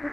Το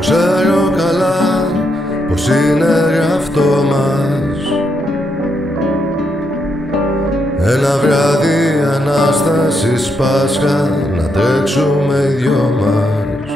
ξέρω καλά πως είναι γραφτό μας. Ένα βράδυ ανάστασης Πάσχα να τρέξουμε οι δυο μας.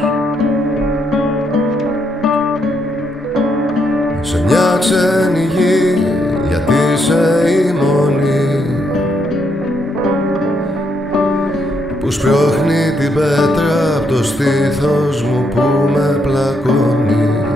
Σε μια ξένη γη γιατί είσαι η μόνη Που σπρώχνει την πέτρα από το στήθος μου που με πλακώνει.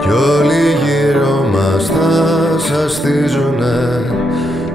Κι όλοι γύρω μας θα σας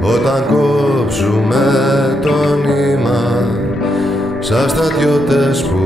όταν κόψουμε το νήμα. Σαν στρατιώτες που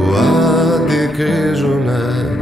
αντικρίζουνε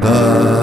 τα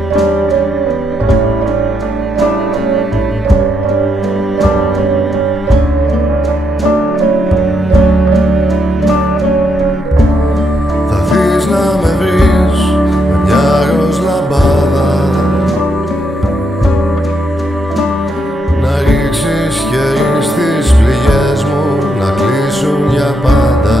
χέρι στις πληγές μου να κλείσουν για πάντα.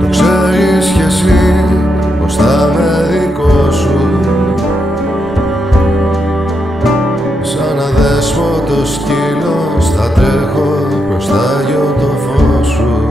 Το ξέρεις κι εσύ πως θα με δικό σου. Σαν αδέσποτο σκύλος θα τρέχω προς τα το φως σου.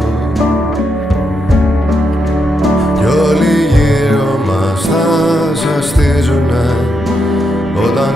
Κι όλοι γύρω μας θα σας στήσουν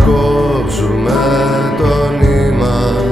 κόψουμε το νήμα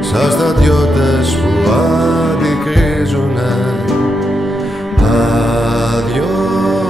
σαν στρατιώτες που αντικρίζουνε. Άδειο